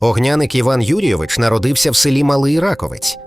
Огняник Іван Юрійович народився в селі Малий Раковець.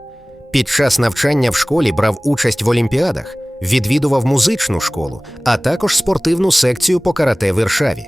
Під час навчання в школі брав участь в олімпіадах, відвідував музичну школу, а також спортивну секцію по карате в Іршаві.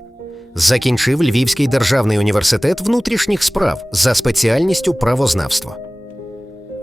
Закінчив Львівський державний університет внутрішніх справ за спеціальністю правознавство.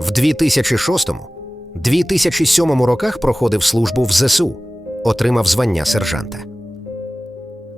В 2006-2007 роках проходив службу в ЗСУ, отримав звання сержанта.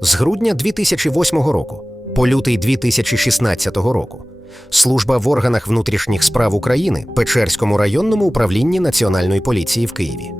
З грудня 2008 року по лютий 2016 року служба в органах внутрішніх справ України Печерському районному управлінні Національної поліції в Києві.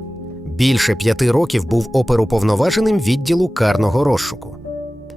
Більше п'яти років був оперуповноваженим відділу карного розшуку.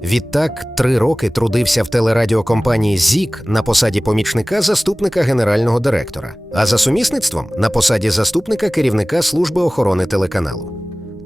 Відтак, три роки трудився в телерадіокомпанії ЗІК на посаді помічника заступника генерального директора, а за сумісництвом на посаді заступника керівника служби охорони телеканалу.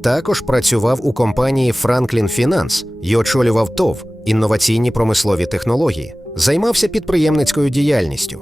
Також працював у компанії Franklin Finance і очолював ТОВ інноваційні промислові технології, займався підприємницькою діяльністю.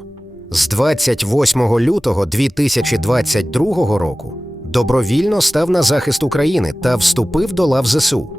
З 28 лютого 2022 року добровільно став на захист України та вступив до лав ЗСУ,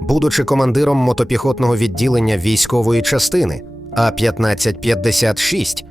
будучи командиром мотопіхотного відділення військової частини А-1556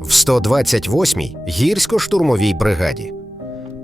в 128-й гірсько-штурмовій бригаді.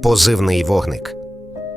Позивний вогник.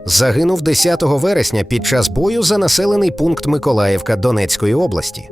Загинув 10 вересня під час бою за населений пункт Миколаївка Донецької області.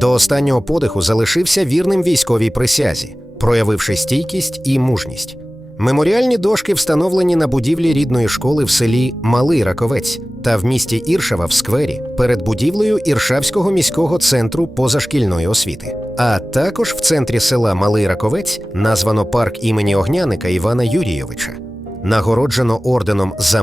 До останнього подиху залишився вірним військовій присязі, проявивши стійкість і мужність. Меморіальні дошки встановлені на будівлі рідної школи в селі Малий Раковець та в місті Іршава в сквері перед будівлею Іршавського міського центру позашкільної освіти. А також в центрі села Малий Раковець названо парк імені Огняника Івана Юрійовича. Нагороджено орденом за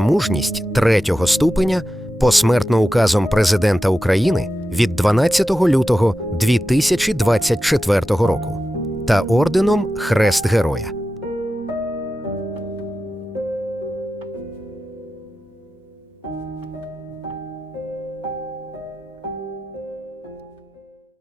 мужність третього ступеня посмертно указом президента України від 12 лютого 2024 року та орденом Хрест Героя.